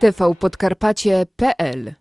tvpodkarpacie.pl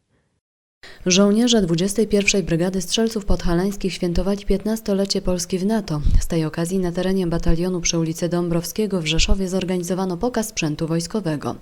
Żołnierze 21. Brygady Strzelców Podhalańskich świętowali 15-lecie Polski w NATO. Z tej okazji na terenie batalionu przy ulicy Dąbrowskiego w Rzeszowie zorganizowano pokaz sprzętu wojskowego.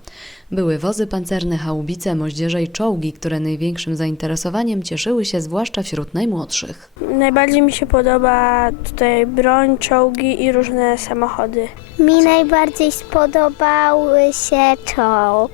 Były wozy pancerne, haubice, moździerze i czołgi, które największym zainteresowaniem cieszyły się zwłaszcza wśród najmłodszych. Najbardziej mi się podoba tutaj broń, czołgi i różne samochody. Mi najbardziej spodobały się czołg.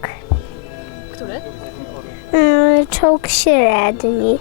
Który? Mm, Czołg średni.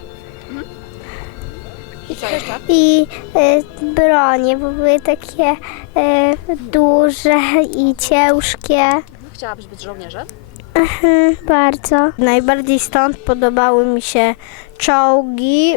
I co jeszcze? I y, bronie, bo były takie y, duże i ciężkie. Chciałabyś być żołnierzem? Mhm, bardzo. Najbardziej stąd podobały mi się czołgi,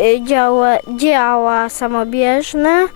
y, działa, działa samobieżne,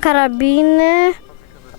karabiny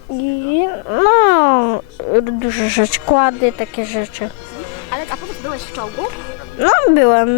i no duże rzeczy, kłady, takie rzeczy. Ale a powiedz, byłeś w czołgu? No byłem,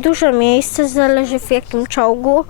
duże miejsce, zależy w jakim czołgu.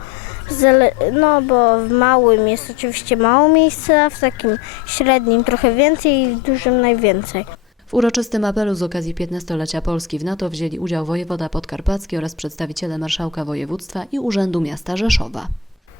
Zale- no bo w małym jest oczywiście mało miejsca, a w takim średnim trochę więcej i w dużym najwięcej. W uroczystym apelu z okazji 15-lecia Polski w NATO wzięli udział wojewoda podkarpacki oraz przedstawiciele marszałka województwa i Urzędu Miasta Rzeszowa.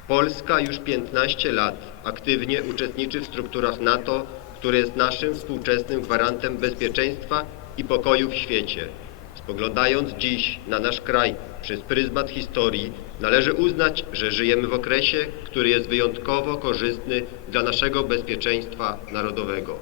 Polska już 15 lat aktywnie uczestniczy w strukturach NATO, które jest naszym współczesnym gwarantem bezpieczeństwa i pokoju w świecie. Spoglądając dziś na nasz kraj przez pryzmat historii, należy uznać, że żyjemy w okresie, który jest wyjątkowo korzystny dla naszego bezpieczeństwa narodowego.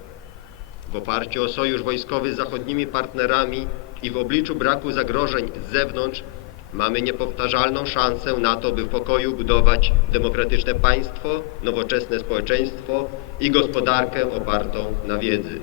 W oparciu o sojusz wojskowy z zachodnimi partnerami i w obliczu braku zagrożeń z zewnątrz mamy niepowtarzalną szansę na to, by w pokoju budować demokratyczne państwo, nowoczesne społeczeństwo i gospodarkę opartą na wiedzy.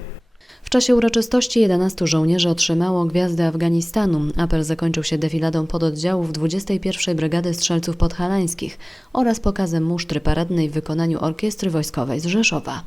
W czasie uroczystości 11 żołnierzy otrzymało Gwiazdę Afganistanu. Apel zakończył się defiladą pododdziałów 21. Brygady Strzelców Podhalańskich oraz pokazem musztry paradnej w wykonaniu Orkiestry Wojskowej z Rzeszowa.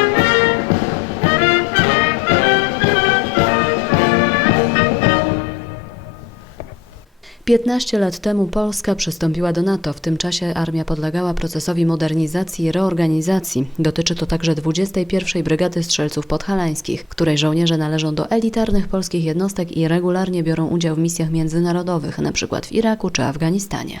Piętnaście lat temu Polska przystąpiła do NATO. W tym czasie armia podlegała procesowi modernizacji i reorganizacji. Dotyczy to także 21. Brygady Strzelców Podhalańskich, której żołnierze należą do elitarnych polskich jednostek i regularnie biorą udział w misjach międzynarodowych, np. w Iraku czy Afganistanie.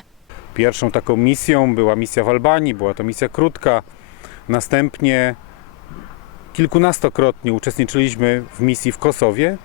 Pierwszą taką misją była misja w Albanii, była to misja krótka. Następnie kilkunastokrotnie uczestniczyliśmy w misji w Kosowie,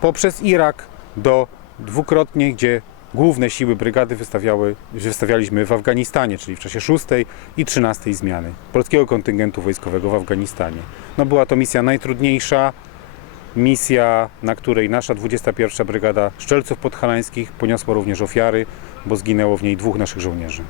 poprzez Irak do dwukrotnie, gdzie główne siły brygady wystawiały, wystawialiśmy w Afganistanie, czyli w czasie szóstej i trzynastej zmiany polskiego kontyngentu wojskowego w Afganistanie. No była to misja najtrudniejsza, misja, na której nasza 21. Brygada Szczelców Podhalańskich poniosła również ofiary, bo zginęło w niej dwóch naszych żołnierzy.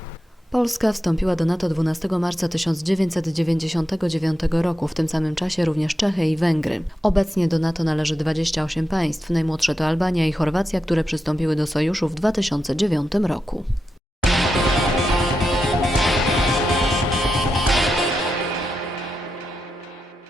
Polska wstąpiła do NATO 12 marca 1999 roku, w tym samym czasie również Czechy i Węgry. Obecnie do NATO należy 28 państw, najmłodsze to Albania i Chorwacja, które przystąpiły do sojuszu w 2009 roku.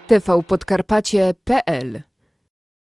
tvpodkarpacie.pl